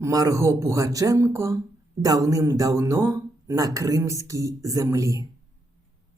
Марго Пугаченко давним-давно на кримській землі.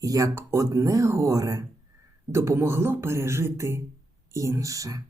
Як одне горе допомогло пережити інше.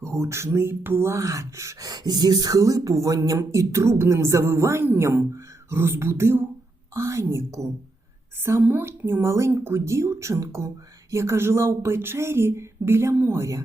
Гучний плач зі схлипуванням і трубним завиванням розбудив Аніку, самотню маленьку дівчинку, яка жила у печері біля моря.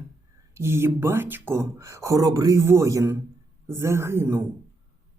Її батько, хоробрий воїн, загинув.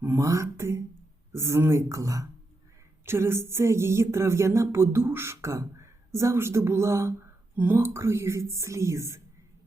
Мати зникла. Через це її трав'яна подушка завжди була мокрою від сліз,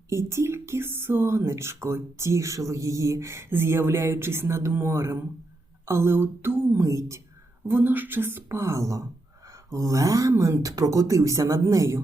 і тільки сонечко тішило її, з'являючись над морем. Але у ту мить воно ще спало. Лемент прокотився над нею.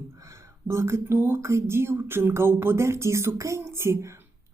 Блакитноока дівчинка у подертій сукенці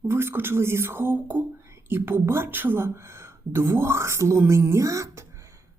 вискочила зі сховку і побачила двох слоненят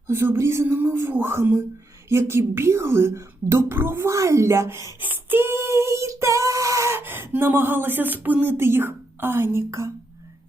з обрізаними вухами, які бігли до провалля. Стійте! намагалася спинити їх Аніка.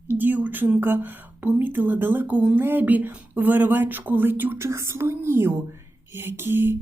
Дівчинка помітила далеко у небі вервечку летючих слонів, які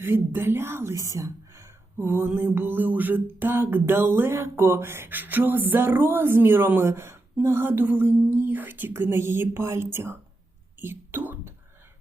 віддалялися. Вони були уже так далеко, що за розмірами нагадували нігтіки на її пальцях. І тут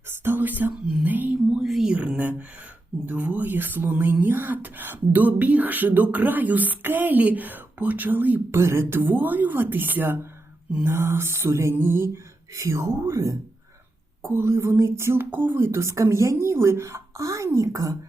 сталося неймовірне. Двоє слоненят, добігши до краю скелі, почали перетворюватися на соляні фігури. Коли вони цілковито скам'яніли, Аніка,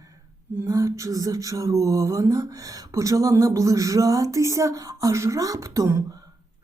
наче зачарована, почала наближатися, аж раптом,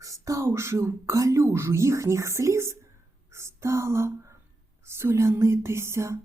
ставши в калюжу їхніх сліз, стала солянитися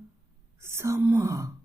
сама.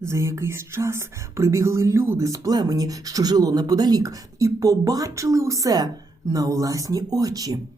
За якийсь час прибігли люди з племені, що жило неподалік, і побачили усе на власні очі.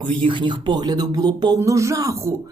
В їхніх поглядах було повно жаху.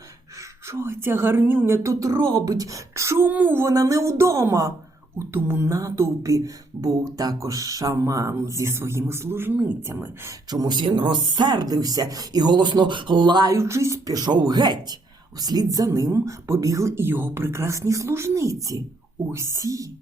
Що ця гарнюня тут робить? Чому вона не вдома? У тому натовпі був також шаман зі своїми служницями. Чомусь він розсердився і, голосно лаючись, пішов геть. Вслід за ним побігли і його прекрасні служниці. Усі,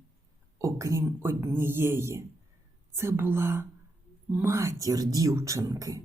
окрім однієї. Це була матір дівчинки.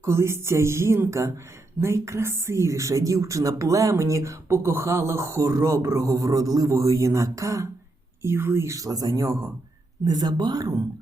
Колись ця жінка, найкрасивіша дівчина племені, покохала хороброго вродливого юнака і вийшла за нього. Незабаром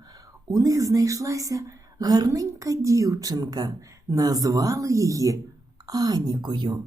у них знайшлася гарненька дівчинка, назвали її Анікою.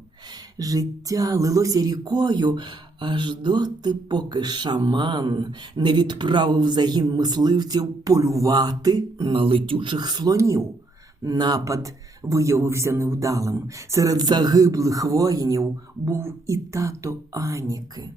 Життя лилося рікою, аж доти, поки шаман не відправив загін мисливців полювати на летючих слонів. Напад виявився невдалим. Серед загиблих воїнів був і тато Аніки.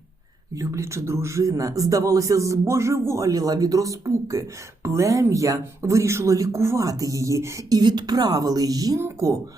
Любляча дружина, здавалося, збожеволіла від розпуки. Плем'я вирішило лікувати її і відправили жінку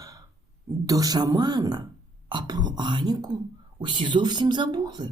до шамана. А про Аніку усі зовсім забули.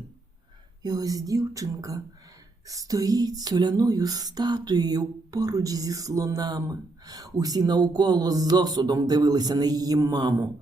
І ось дівчинка стоїть соляною статуєю поруч зі слонами. Усі навколо з осудом дивилися на її маму.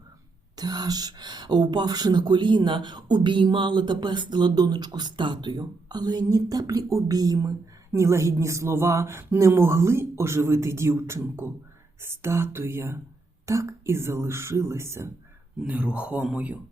Та ж, упавши на коліна, обіймала та пестила донечку статую, але ні теплі обійми, ні лагідні слова не могли оживити дівчинку. Статуя так і залишилася нерухомою.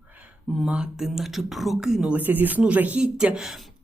Мати, наче прокинулася зі сну жахіття,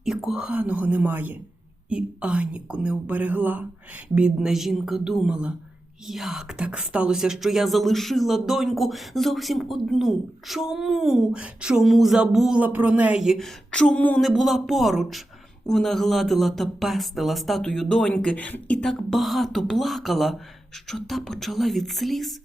і коханого немає, і Аніку не вберегла. Бідна жінка думала, як так сталося, що я залишила доньку зовсім одну? Чому? Чому забула про неї? Чому не була поруч? Вона гладила та пестила статую доньки і так багато плакала, що та почала від сліз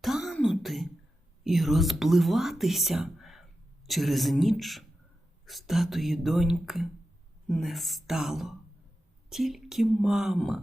танути і розпливатися. Через ніч статуї доньки не стало. Тільки мама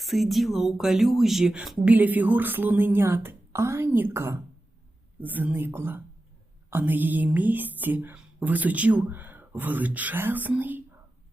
сиділа у калюжі біля фігур слоненят. Аніка зникла, а на її місці височив величезний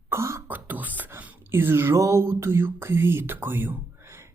кактус із жовтою квіткою.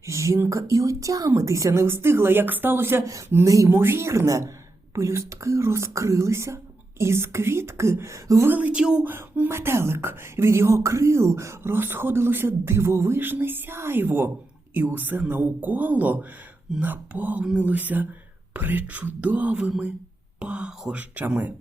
Жінка і отямитися не встигла, як сталося неймовірне. Пелюстки розкрилися, і з квітки вилетів метелик. Від його крил розходилося дивовижне сяйво, і усе навколо наповнилося причудовими пахощами.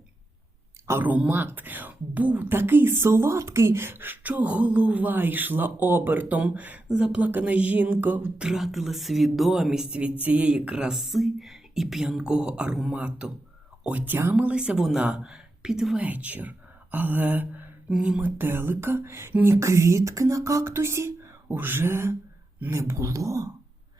Аромат був такий солодкий, що голова йшла обертом. Заплакана жінка втратила свідомість від цієї краси і п'янкого аромату. Отямилася вона під вечір, але ні метелика, ні квітки на кактусі уже не було.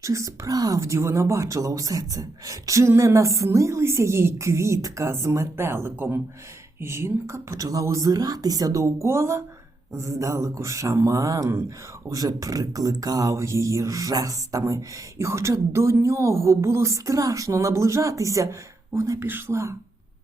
Чи справді вона бачила усе це? Чи не наснилися їй квітка з метеликом? Жінка почала озиратися довкола. Здалеку шаман уже прикликав її жестами, і хоча до нього було страшно наближатися, вона пішла,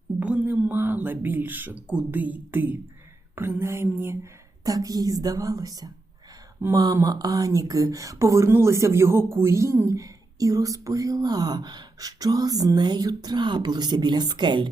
бо не мала більше куди йти. Принаймні, так їй здавалося. Мама Аніки повернулася в його курінь і розповіла, що з нею трапилося біля скель.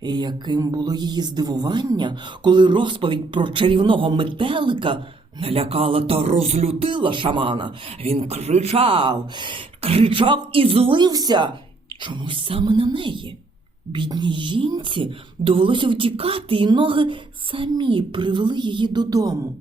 І яким було її здивування, коли розповідь про чарівного метелика налякала та розлютила шамана. Він кричав, кричав і злився чомусь саме на неї. Бідній жінці довелося втікати, і ноги самі привели її додому.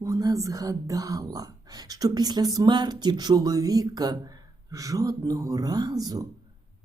Вона згадала, що після смерті чоловіка жодного разу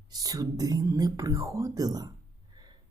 сюди не приходила.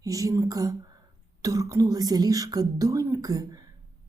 Жінка торкнулася ліжка доньки,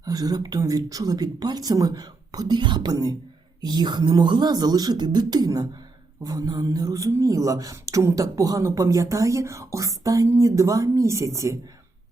аж раптом відчула під пальцями подряпини. Їх не могла залишити дитина. Вона не розуміла, чому так погано пам'ятає останні два місяці.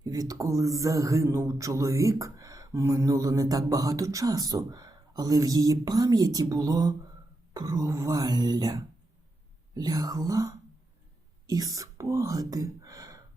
Відколи загинув чоловік, минуло не так багато часу, але в її пам'яті було провалля. Лягла, і спогади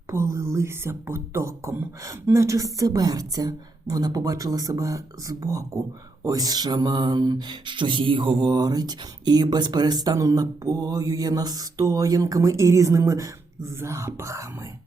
полилися потоком, наче з цеберця. Вона побачила себе збоку. Ось шаман щось їй говорить і без перестану напоює настоянками і різними запахами.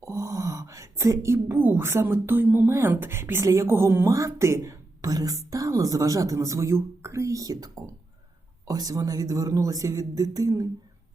О, це і був саме той момент, після якого мати перестала зважати на свою крихітку. Ось вона відвернулася від дитини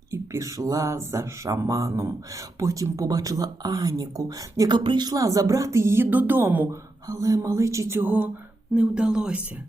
і пішла за шаманом. Потім побачила Аніку, яка прийшла забрати її додому, але малечі цього не вдалося.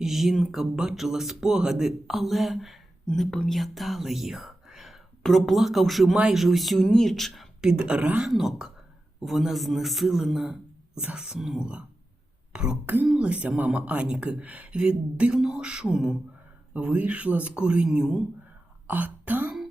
Жінка бачила спогади, але не пам'ятала їх. Проплакавши майже всю ніч під ранок, вона знесилена заснула. Прокинулася мама Аніки від дивного шуму, вийшла з кореню, а там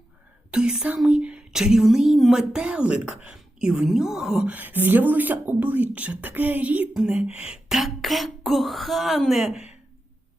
той самий чарівний метелик, і в нього з'явилося обличчя таке рідне, таке кохане.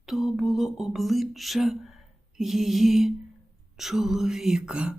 То було обличчя її чоловіка.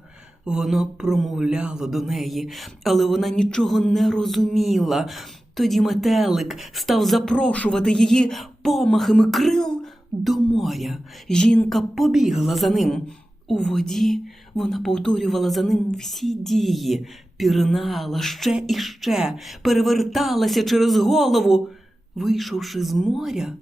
Воно промовляло до неї, але вона нічого не розуміла. Тоді метелик став запрошувати її помахами крил до моря. Жінка побігла за ним. У воді вона повторювала за ним всі дії, пірнала ще і ще, переверталася через голову. Вийшовши з моря,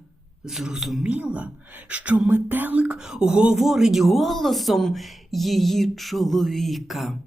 зрозуміла, що метелик говорить голосом її чоловіка.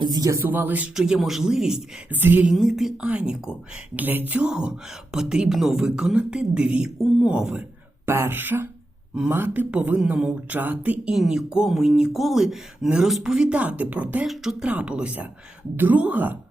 З'ясувалось, що є можливість звільнити Аніку. Для цього потрібно виконати дві умови. Перша мати повинна мовчати і нікому і ніколи не розповідати про те, що трапилося. Друга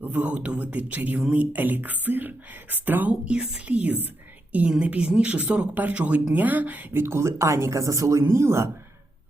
виготовити чарівний еліксир з трав і сліз. І не пізніше 41-го дня, відколи Аніка засолоніла,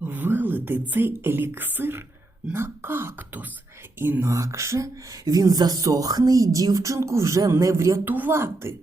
вилити цей еліксир на кактус. Інакше він засохне і дівчинку вже не врятувати.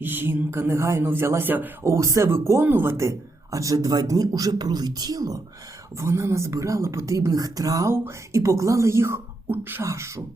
Жінка негайно взялася усе виконувати, адже два дні уже пролетіло. Вона назбирала потрібних трав і поклала їх у чашу.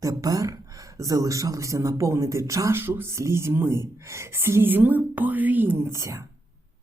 Тепер залишалося наповнити чашу слізьми, слізьми повінця.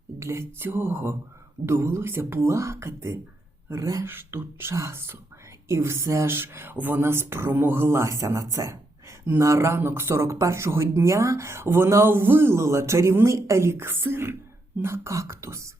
Для цього довелося плакати решту часу. І все ж вона спромоглася на це. На ранок 41-го дня вона вилила чарівний еліксир на кактус.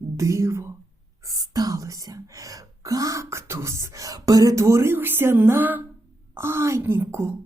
Диво сталося. Кактус перетворився на Аніку.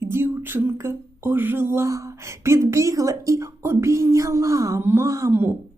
Дівчинка ожила, підбігла і обійняла маму.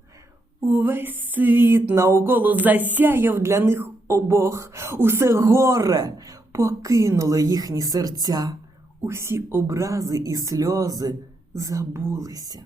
Увесь світ навколо засяяв для них обох. Усе горе покинуло їхні серця. Усі образи і сльози забулися.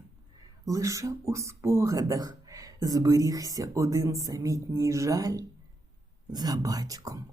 Лише у спогадах зберігся один самітній жаль за батьком.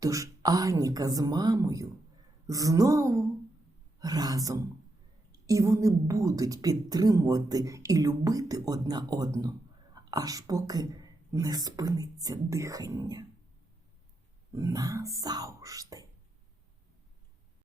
Тож Аніка з мамою знову разом. І вони будуть підтримувати і любити одна одну, аж поки не спиниться дихання. Назавжди.